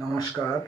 নমস্কার।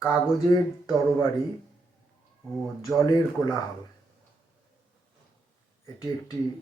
কাগজের তরবারি ও জলের কোলাহল। এটি একটি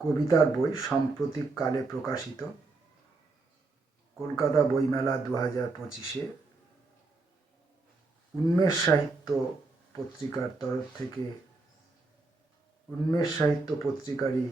কবিতার বই, সাম্প্রতিক কালে প্রকাশিত। কলকাতা বইমেলা দু হাজার পঁচিশে। উন্মেষ সাহিত্য পত্রিকার তরফ থেকে উন্মেষ সাহিত্য পত্রিকারই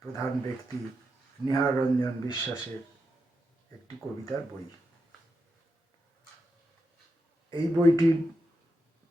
প্রধান ব্যক্তি নিহার রঞ্জন বিশ্বাসের একটি কবিতার বই। এই বইটির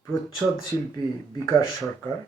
প্রচ্ছদ শিল্পী বিকাশ সরকার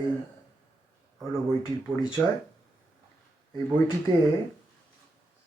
এই হলো বইটির পরিচয়। এই বইটিতে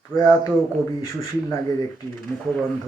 প্রয়াত কবি সুশীল নাগের একটি মুখবন্ধ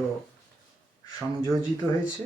সংযোজিত হয়েছে।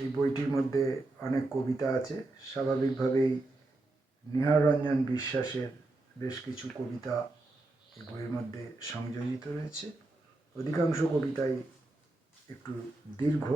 এই বইটির মধ্যে অনেক কবিতা আছে। স্বাভাবিকভাবেই নিহার রঞ্জন বিশ্বাসের বেশ কিছু কবিতা এই বইয়ের মধ্যে সংযোজিত রয়েছে। অধিকাংশ কবিতাই একটু দীর্ঘ।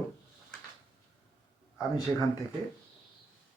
আমি সেখান থেকে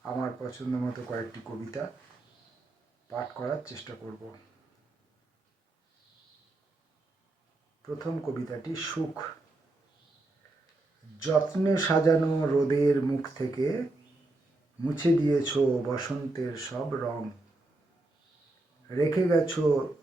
আমার পছন্দ মতো কয়েকটি কবিতা পাঠ করার চেষ্টা করব। প্রথম কবিতাটি সুখ। যত্নে সাজানো রোদের মুখ থেকে মুছে দিয়েছ বসন্তের সব রং। রেখে গেছ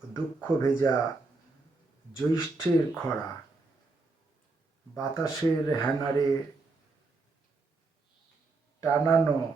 দুঃখ ভেজা জ্যৈষ্ঠের খরা। বাতাসের হ্যাঙারে টানানো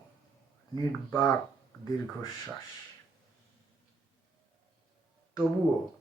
নির্বাক দীর্ঘশ্বাস। তবুও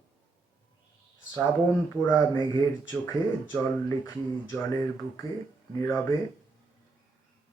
শ্রাবণ পোড়া মেঘের চোখে জল লিখি জলের বুকে নীরবে,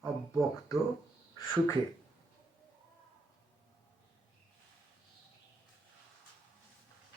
অব্যক্ত সুখে।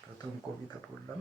প্রথম কবিতা পড়লাম।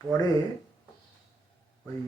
পরে ওই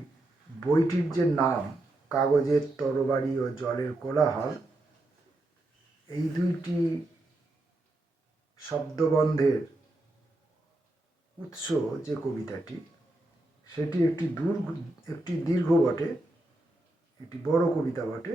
বইটির যে নাম, কাগজের তরবারি ও জলের কোলাহল, এই দুইটি শব্দবন্ধের উৎস যে কবিতাটি, সেটি একটি দূর একটি দীর্ঘ বটে, একটি বড় কবিতা বটে।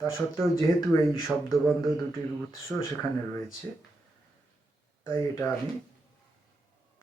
তা সত্ত্বেও যেহেতু এই শব্দবন্ধ দুটির উৎস সেখানে রয়েছে, তাই এটা আমি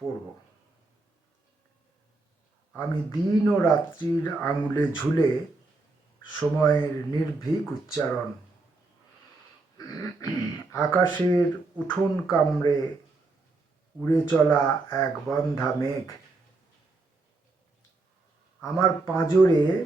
পড়ব। আমি দিন ও রাত্রির আঙুলে ঝুলে সময়ের নির্ভীক উচ্চারণ আকাশের উঠোন কামড়ে উড়ে চলা এক বন্ধা মেঘ। আমার পাঁজরে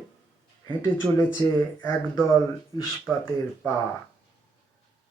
হেঁটে চলেছে একদল ইস্পাতের পা।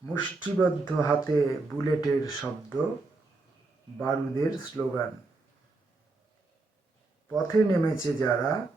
মুষ্টিবদ্ধ হাতে বুলেটের শব্দ, বারুদের স্লোগান। পথে নেমেছে যারা,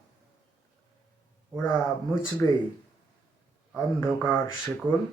ওরা মুছবেই অন্ধকার শেকল।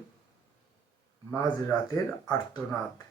মাঝরাতের আর্তনাদ।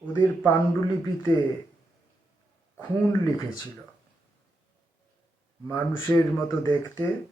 ওদের পাণ্ডুলিপিতে খুন লিখেছিল। মানুষের মতো দেখতে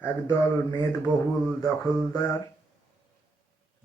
একদল মেদবহুল দখলদার,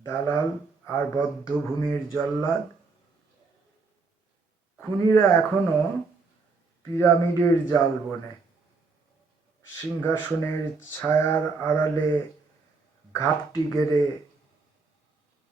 দালাল আর বদ্ধভূমির জল্লাদ। খুনিরা এখনও পিরামিডের জাল বনে। সিংহাসনের ছায়ার আড়ালে ঘাপটি গেড়ে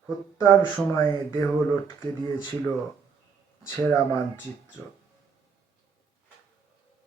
হত্যার সময়ে দেহ লটকে দিয়েছিল ছেঁড়া মানচিত্র।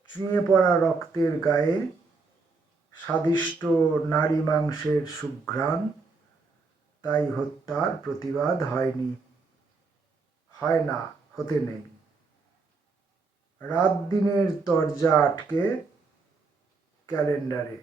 চুঁয়ে পড়া রক্তের গায়ে স্বাদিষ্ট নারী মাংসের সুঘ্রাণ, তাই হত্যার প্রতিবাদ হয়নি। হয় না, হতে নেই। রাত দিনের দরজা আটকে ক্যালেন্ডারে।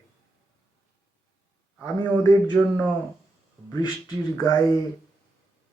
আমি ওদের জন্য বৃষ্টির গায়ে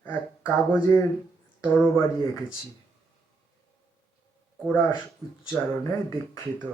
এক কাগজের তরবারি এঁকেছি। কোরাস উচ্চারণে দীক্ষিত।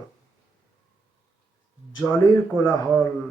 জলের কোলাহল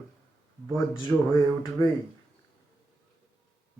বজ্র হয়ে উঠবেই।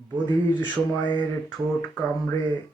বধির সময়ের ঠোঁট কামড়ে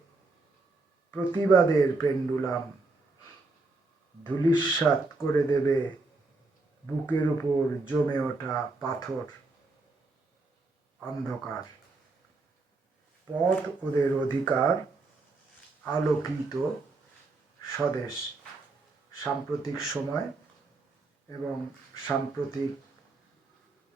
প্রতিবাদের পেন্ডুলাম। ধুলিস্বাত করে দেবে বুকের উপর জমে ওঠা পাথর। অন্ধকার। পথ ওদের অধিকার আলোকিত স্বদেশ। সাম্প্রতিক সময় এবং সাম্প্রতিক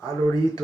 আলোড়িত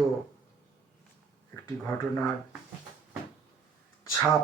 একটি ঘটনার ছাপ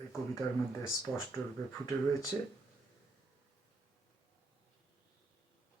এই কবিতার মধ্যে স্পষ্টরূপে ফুটে রয়েছে।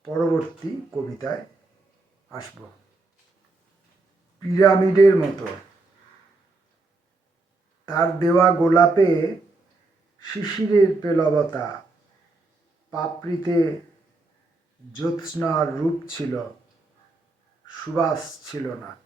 পরবর্তী কবিতায় আসব। পিরামিডের মতো তার দেওয়া গোলাপে শিশিরের পেলবতা। পাপড়িতে জ্যোৎস্নার রূপ ছিল, সুবাস ছিল না।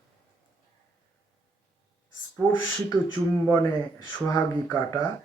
স্পর্শিত চুম্বনে সোহাগী কাটা,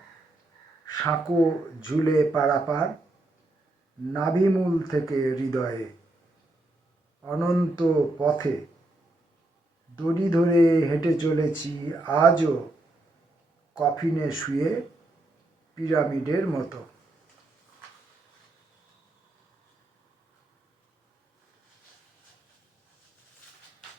সাঁকো ঝুলে পারাপার, নাভিমূল থেকে হৃদয়ে, অনন্ত পথে। দড়ি ধরে হেঁটে চলেছি, আজও কফিনে শুয়ে পিরামিডের মতো।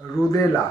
রুদেলা,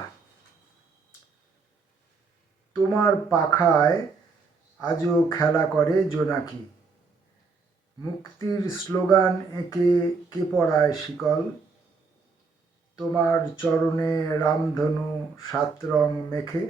তোমার পাখায় আজও খেলা করে জোনাকি। মুক্তির স্লোগান এঁকে কে পড়ায় শিকল? তোমার চরণে রামধনু সাত রং মেখে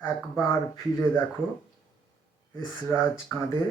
একবার ফিরে দেখো, এসরাজ কাঁদে।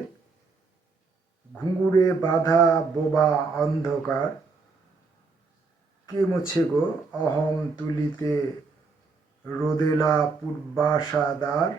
ঘুঙুরে বাঁধা বোবা অন্ধকার, কে মোছে গো অহম তুলিতে রোদেলা পূর্বাসাদার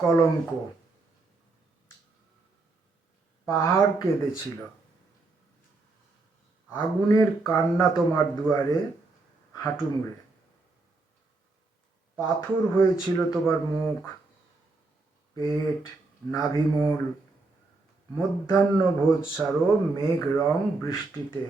কলঙ্ক। পাহাড় কেঁদেছিল। আগুনের কান্না তোমার দুয়ারে, হাঁটু মুড়ে। পাথর হয়েছিল তোমার মুখ, পেট নাভিমূল মধ্যাহ্ন ভোজ সারো মেঘ রং বৃষ্টিতে।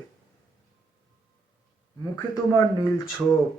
মুখে তোমার নীল ছোপ,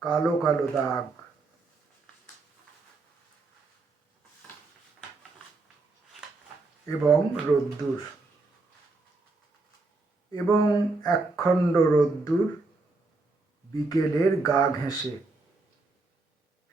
কালো কালো দাগ। এবং রোদ্দুর। এবং একখণ্ড রোদ্দুর বিকেলের গা ঘেঁষে।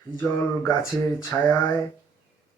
হিজল গাছের ছায়ায়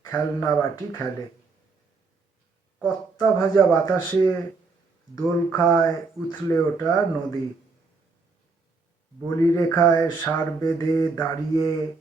খেলনা বাটি খেলে। কত্তা ভাজা বাতাসে দোল খায় উথলে ওঠা নদী। বলিরেখায় সার বেঁধে দাঁড়িয়ে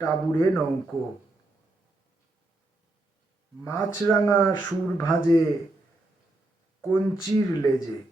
টাবুরে নৌকো। মাছরাঙা সুর ভাঁজে কঞ্চির লেজে।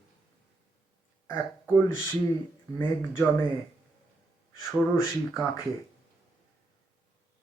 এক কলসি মেঘ জমে ষোড়শী কাঁখে।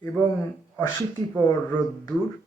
এবং অশীতিপর রোদ্দুর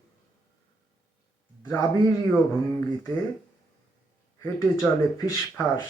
দ্রাবিড়ীয় ভঙ্গিতে হেঁটে চলে ফিসফাস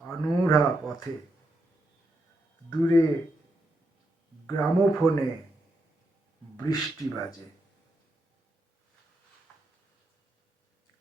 অনুরা পথে। দূরে গ্রামোফোনে বৃষ্টি বাজে।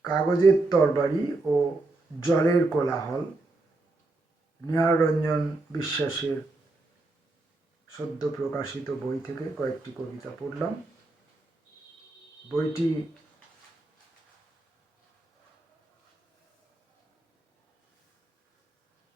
কাগজের তরবারি ও জলের কোলাহল, নিহাররঞ্জন বিশ্বাসের সদ্য প্রকাশিত বই থেকে কয়েকটি কবিতা পড়লাম। বইটি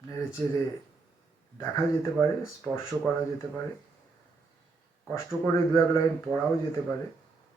নেড়েচেড়ে দেখা যেতে পারে, স্পর্শ করা যেতে পারে, কষ্ট করে দু এক লাইন পড়াও যেতে পারে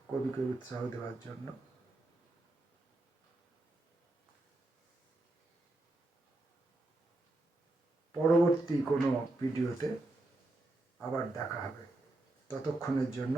কবিকে উৎসাহ দেওয়ার জন্য। পরবর্তী কোনো ভিডিওতে আবার দেখা হবে। ততক্ষণের জন্য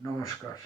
নমস্কার।